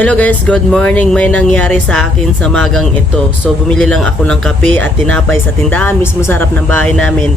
Hello guys, good morning. May nangyari sa akin sa magang ito. So bumili lang ako ng kape at tinapay sa tindahan mismo sa harap ng bahay namin.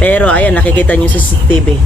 Pero ayan, nakikita nyo sa CCTV.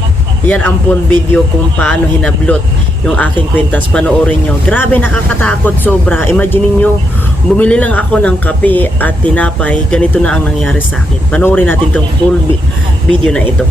Yan ang full video kung paano hinablot yung aking kwintas. Panoorin nyo. Grabe, nakakatakot sobra. Imagine nyo, bumili lang ako ng kape at tinapay. Ganito na ang nangyari sa akin. Panoorin natin tong full vi- video na ito.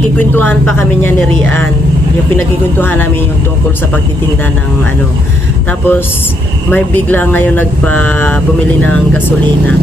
Nagkikwentuhan pa kami niya ni Rian. Yung pinagkikwentuhan namin yung tungkol sa pagtitinda ng ano. Tapos may bigla ngayon nagpa bumili ng gasolina.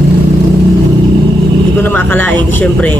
Hindi ko na maakalain, syempre,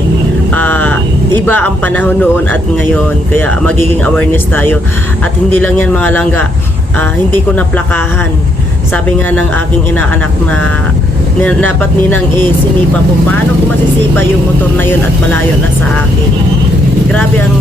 ah, iba ang panahon noon at ngayon. Kaya magiging awareness tayo. At hindi lang yan mga langga, ah, hindi ko naplakahan. Sabi nga ng aking inaanak na na- dapat ninang isinipa kung paano ko masisipa yung motor na yun at malayo na sa akin grabe ang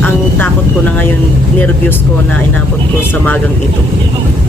ang takot ko na ngayon, nervyos ko na inabot ko sa magang ito.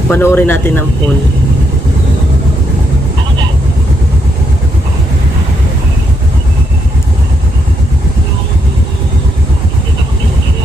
Panoorin natin ng full.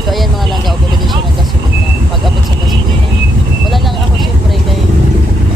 So ayan mga langga, bumili siya ng gasolina. Pag abot sa gasolina, wala lang ako syempre kay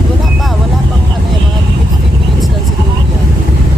wala pa, wala pang ano yan, mga 15 minutes lang siguro yan.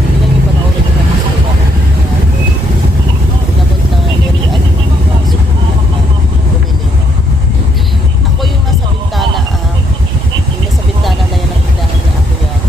Hindi lang yung panoorin yung gasolina. Inabot na nirian yung mga gasolina na bumili. Ako yung nasa bintana ah, yung nasa bintana na yan ang tindahan niya ako yan.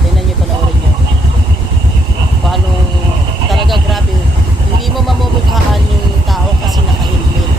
Tingnan niyo panoorin niyo. Paano talaga grabe. Hindi mo mamumukhaan yung tao kasi naka-helmet.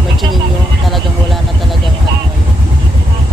Imagine nyo, talagang wala na talagang ano ngayon.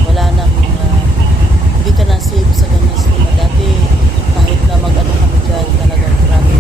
Wala nang, uh, hindi ka na safe sa ganyan sila. Dati, kahit na mag-ano kami dyan, talagang grabe.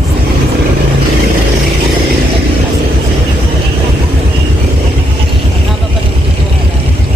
Ang haba pa ng pintuan namin dyan.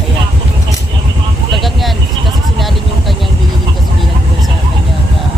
Ayan. Tagat yan, kasi sinalin yung kanyang biniling gasolina doon sa kanyang ah,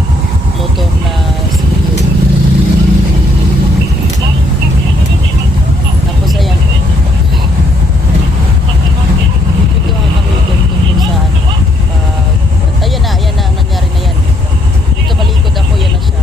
motor na single. Tapos ayan. Ipituhan kami doon tungkol sa ano. Pag, ayan na, ayan na, ang nangyari na yan. Dito malikod ako, yan na siya.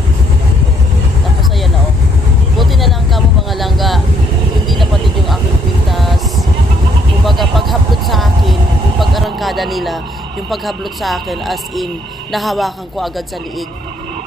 Tapos ayan na oh. Buti na lang kamo mga langga. Hindi napatid yung aking pintas. Kumbaga paghablot sa akin, pag-arangkada nila, yung paghablot sa akin as in, nahawakan ko agad sa liig.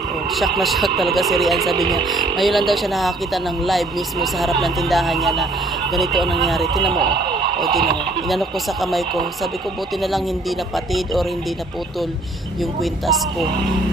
Oh, shock na shock talaga si Rian. Sabi niya, ngayon lang daw siya nakakita ng live mismo sa harap ng tindahan niya na ganito ang nangyari. Tinan mo, oh. o tinan mo. Inanok ko sa kamay ko. Sabi ko, buti na lang hindi napatid or hindi naputol yung kwintas ko.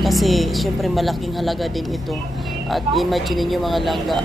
Kasi, syempre, malaking halaga din ito. At imagine niyo mga langga,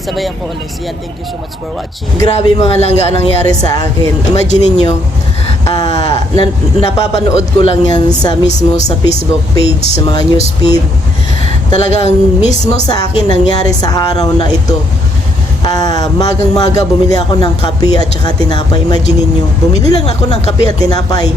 sabay ako ulit. Yan, thank you so much for watching. Grabe mga langga ang nangyari sa akin. Imagine niyo ah, na, napapanood ko lang yan sa mismo sa Facebook page, sa mga news feed. Talagang mismo sa akin nangyari sa araw na ito. Ah, magang-maga bumili ako ng kape at saka tinapay. Imagine niyo, bumili lang ako ng kape at tinapay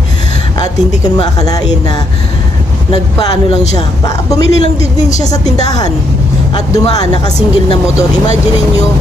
at hindi ko maakalain na nagpaano lang siya. Pa, bumili lang din, din siya sa tindahan at dumaan nakasinggil na motor. Imagine niyo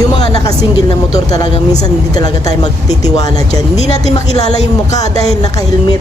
yung mga nakasinggil na motor talaga minsan hindi talaga tayo magtitiwala dyan. Hindi natin makilala yung mukha dahil naka-helmet,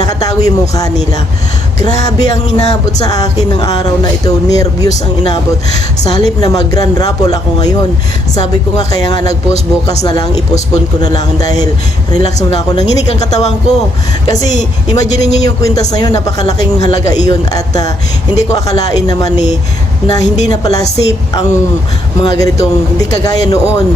nakatago yung mukha nila. Grabe ang inabot sa akin ng araw na ito. Nervyos ang inabot. Sa halip na mag-grand raffle ako ngayon. Sabi ko nga kaya nga nag-post bukas na lang, i-postpone ko na lang dahil relax muna ako. Nanginig ang katawan ko. Kasi imagine niyo yung kwintas na yun, napakalaking halaga iyon at ah, hindi ko akalain naman ni na hindi na pala safe ang mga ganitong hindi kagaya noon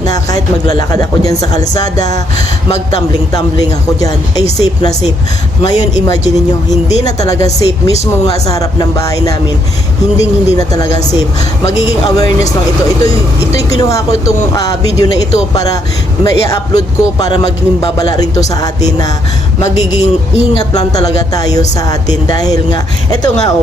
na kahit maglalakad ako dyan sa kalsada magtumbling-tumbling ako dyan ay safe na safe. Ngayon imagine niyo hindi na talaga safe mismo nga sa harap ng bahay namin hindi hindi na talaga safe. Magiging awareness lang ito. Ito ito kinuha ko itong ah, video na ito para mai-upload ko para maging babala rin to sa atin na magiging ingat lang talaga tayo sa atin dahil nga ito nga oh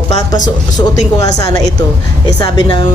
papasuotin ko nga sana ito eh sabi ng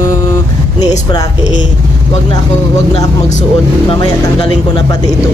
ni Esprake eh wag na ako wag na ako magsuot. Mamaya tanggalin ko na pati ito.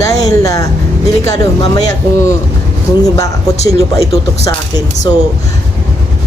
Dahil ah, delikado mamaya kung kung baka kutsilyo pa itutok sa akin. So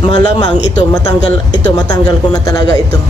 malamang ito matanggal ito matanggal ko na talaga ito.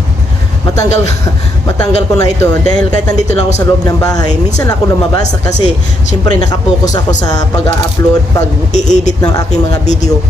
Matanggal matanggal ko na ito. Dahil kahit nandito lang ako sa loob ng bahay minsan ako lumabas kasi siyempre nakapokus ako sa pag-upload pag i-edit ng aking mga video.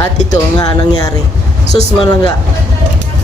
At ito nga nangyari sus malangga.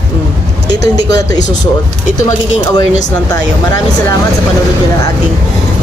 Mm. ito hindi ko na ito isusuot. Ito magiging awareness lang tayo. Maraming salamat sa panonood nyo ng aking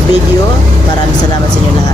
video. Maraming salamat sa inyo lahat